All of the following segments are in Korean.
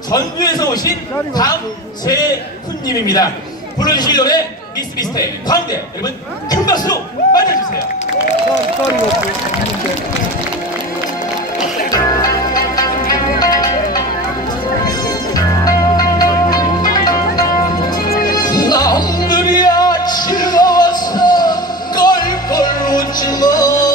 전주에서 오신 강재훈님입니다. 불러주실 노래 미스 미스터의 광대 여러분 큰 박수로 맞아주세요.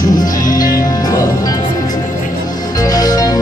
추지마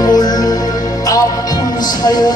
물 아픈 사연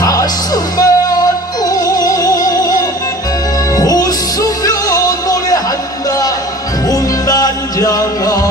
가슴에 안고 웃으며 노래한다. 분단장하